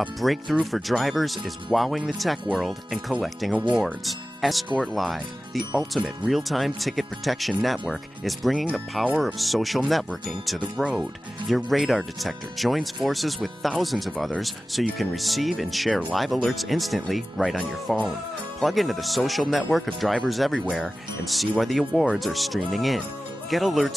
A breakthrough for drivers is wowing the tech world and collecting awards. Escort Live, the ultimate real time ticket protection network, is bringing the power of social networking to the road. Your radar detector joins forces with thousands of others so you can receive and share live alerts instantly right on your phone. Plug into the social network of drivers everywhere and see why the awards are streaming in. Get alerts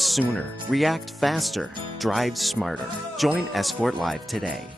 sooner, react faster, drive smarter. Join Escort Live today.